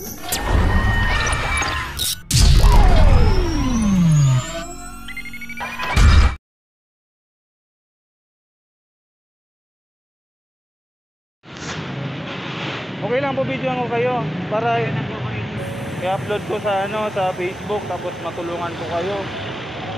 Okay lang po video ko kayo para i-upload ko sa ano sa Facebook tapos matulungan ko kayo.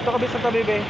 Ito kabi sa tabi be.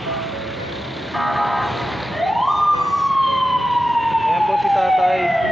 Ayan po si tatay.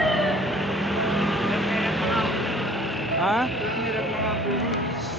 Ha?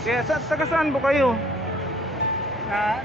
Kaya sa taga saan po kayo? Na,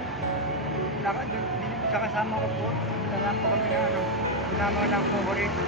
naka, dun- din- sa kasama ko po, kasama po kami na ano, po ko rito.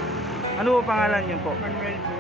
Ano po pangalan niyo po? Manuel po,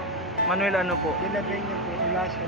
Manuel ano po? de la Peña po, Ulaso.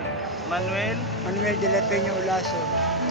Manuel? Manuel de la Peña, Ulaso.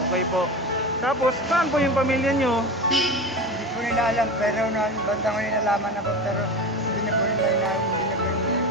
Okay po. Tapos saan po yung pamilya niyo? Hindi po nila alam, pero na, bandang ko nilalaman na po, pero hindi na po nila inalam, hindi na po nila.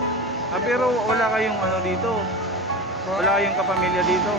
Ah, pero wala kayong ano dito. Wala kayong kapamilya dito.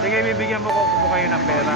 Sige, bibigyan po ko po kayo ng pera.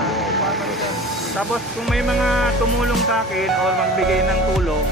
Tapos kung may mga tumulong sa akin or magbigay ng tulong,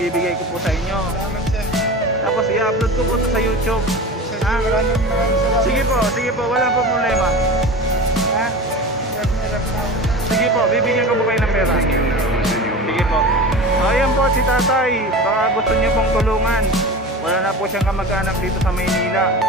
bibigay ko po sa inyo. Tapos i-upload ko po sa YouTube. Salamat. Sige po, sige po, wala po problema. Sige po, bibigyan ko po kayo ng pera. Sige po. Ayan po si tatay. Baka gusto niyo pong tulungan. Wala na po siyang kamag-anak dito sa Maynila.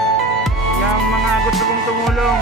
Yung mga gusto pong tumulong,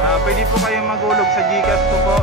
ah, pwede po kayong magulog sa Gcash ko po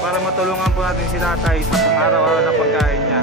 para matulungan po natin si tatay sa pang-araw-araw na pagkain niya.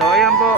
So, ayan po.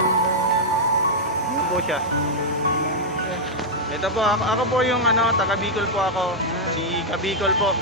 Ayan po siya. Ito po, ako, ako po yung ano, taga Bicol po ako. Si Kabicol po.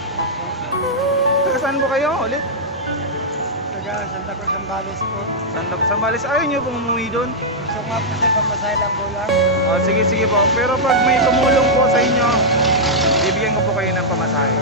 Taga saan po kayo ulit? Taga Santa Cruz Zambales po. Santa Sambales. Ayaw nyo pong umuwi doon? Gusto nga po sir, pamasahe lang po lang. Oh, sige, sige po. Pero pag may tumulong po sa inyo, bibigyan ko po kayo ng pamasahe.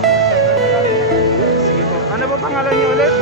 Sige po. Ano po pangalan niyo ulit?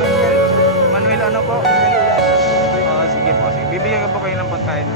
Manuel ano po? Oh, sige po. Sige. Bibigyan ko po kayo ng pagkain.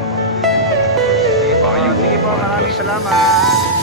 Sige po. Oh, sige po. Maraming salamat.